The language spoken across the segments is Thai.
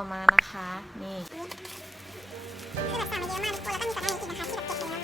ต่อมานะคะ นี่คือแบบสั่งมาเยอะมากทุกคนแล้วก็มีก่หน้าอีกนะคะที่แบบเก็บไปแล้ว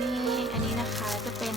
นี่อันนี้นะคะจะเป็น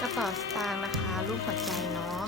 กระเป๋าสตางค์นะคะรูปหัวใจเนาะ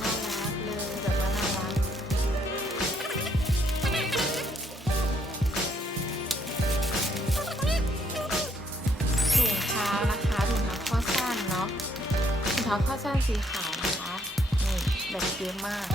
น่ารักเลยแบบว่าน่ารักถุงเท้านะคะถุงเท้าข้อสั้นเนาะถุงเท้าข้อสั้นสีขาว นะคะนี่แบบเยอะมาก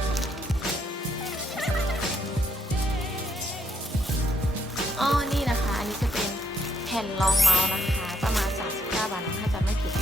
อ้อ นี่นะคะ อันนี้จะเป็นแผ่นรองเมาส์นะคะ ประมาณ 39 บาทนะถ้าจะไม่ผิด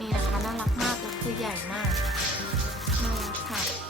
นี่นะคะ น่ารักมาก แลยคือใหญ่มากน่ารักค่ะ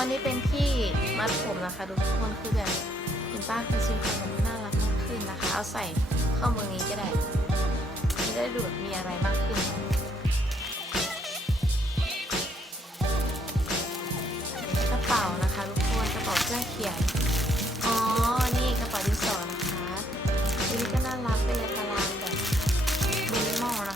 อันนี้เป็นที่มัดผมนะคะทุกคนคือแบบเห็นป้าคือชิ้นผมน่ารักมากขึ้นนะคะ เอาใส่ข้อมือนี้ก็ได้จะได้ดูมีอะไรมากขึ้นกระเป๋านะคะทุกคนกระเป๋าเครื่องเขียน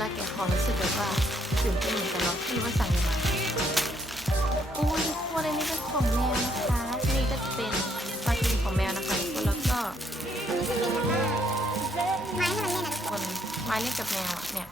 ลาแกะของรู้สึกแบบว่าตื่นเต้นเหมือนกันเนาะที่ว่าสั่งยังไงโอ้ยทุกคนอันนี้เป็นของแมวนะคะนี่ก็จะเป็นปลากินของแมวนะคะทุกคนแล้วก็ไม้ให้มันเล่นนะทุกคนไม้เล่นกับแมวอะเนี่ย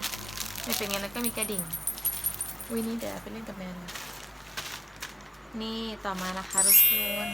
มันเป็นไงแล้วก็มีกระดิ่งวินี่เดี๋ยวไปเล่นกับแมวนะนี่ต่อมานะคะทุกคน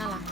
น่ารัก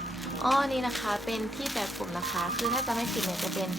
อ๋อนี่นะคะเป็นที่แปะผมนะคะ คือถ้าจะไม่ผิดเนี่ยจะเป็น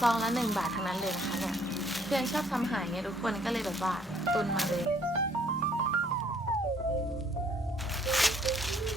ซองละหนึ่งบาททั้งนั้นเลยนะคะเนี่ยเพื่อนชอบทำหายไงทุกคนก็เลยแบบว่าตุนมาเลย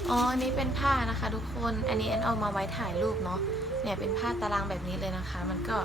อ๋ออันนี้เป็นผ้านะคะ ทุกคน อันนี้แอนเอามาไว้ถ่ายรูปเนาะ เนี่ยเป็นผ้าตารางแบบนี้เลยนะคะ มันก็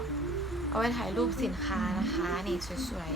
เอาไว้ถ่ายรูปสินค้านะคะ นี่สวย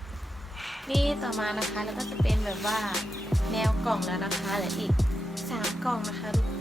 ๆ นี่ต่อมานะคะแล้วก็จะเป็นแบบว่าแนวกล่องแล้วนะคะเหลืออีก สามกล่องนะคะทุกคน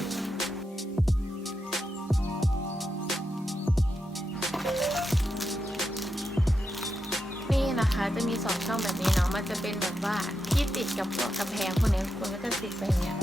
นี่นะคะจะมีสองช่องแบบนี้เนาะมันจะเป็นแบบว่าที่ติดกับพวกกำแพงพวกนี้คนก็จะติดไปอย่างเงี้ย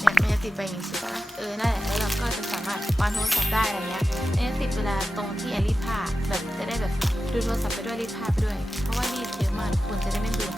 เนี่ยมันจะติดไปอย่างงี้ใช่ปะเออนั่นแหละแล้วเราก็จะสามารถวางโทรศัพท์ได้อะไรเงี้ยอันนี้ติดเวลาตรงที่แอลรีดผ้าแบบจะได้แบบดูโทรศัพท์ไปด้วยรีดผ้าไปด้วย เพราะว่ารีดเยอะมากคนจะได้ไม่เบื่อ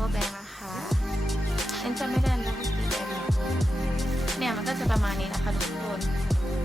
power bank นะคะฉันจะไม่ได้แล้วก็กี่แบงค์เนี่ยมันก็จะประมาณนี้นะคะทุกคน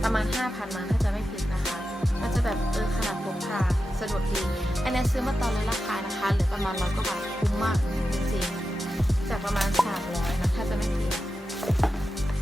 ประมาณ 5,000มาถ้าจะไม่ผิดนะคะก็จะแบบเออขนาดพกพาสะดวกดี อันนี้ซื้อมาตอนลดราคานะคะเหลือประมาณร้อยกว่าบาทคุ้มมากจริงๆจากประมาณ 300นะถ้าจะไม่ผิด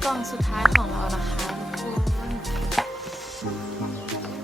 กล่องสุดท้ายของเรานะคะทุกคน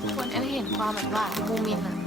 ทุกคนแอนเห็นความแบบว่ามูมินอะ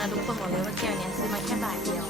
นะทุกคนบอกเลยว่าแก้วเนี้ยซื้อมาแค่บาทเดียว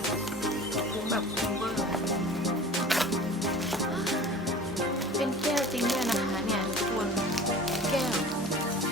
คุ้มแบบคุ้มเวอร์เป็นแก้วจริงด้วยนะคะเนี่ยทุกคนแก้ว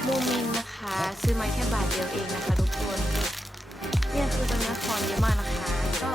มูมินนะคะ ซื้อมาแค่บาทเดียวเองนะคะ ทุกคนเนี่ยคือตอนนี้ของเยอะมากนะคะ ก็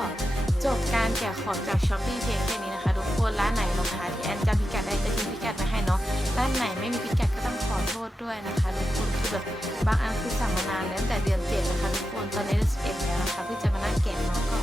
จบการแกะของจากช้อปปี้เพียงแค่นี้นะคะ คนร้านไหนลงท้ายที่แอนจำพิกัดได้จะทิ้งพิกัดมาให้เนาะร้านไหนไม่มีพิกัดก็ต้องขอโทษด้วยนะคะทุกคนคือแบบบางอันคือสั่งมานานแล้วตั้งแต่เดือนเจ็ดนะคะทุกคนตอนนี้เดือนสิบเอ็ดแล้วนะคะเพื่อจะมานั่งแกะเนาะก็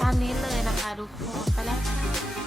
ตามนี้เลยนะคะทุกคนไปแล้วค่ะ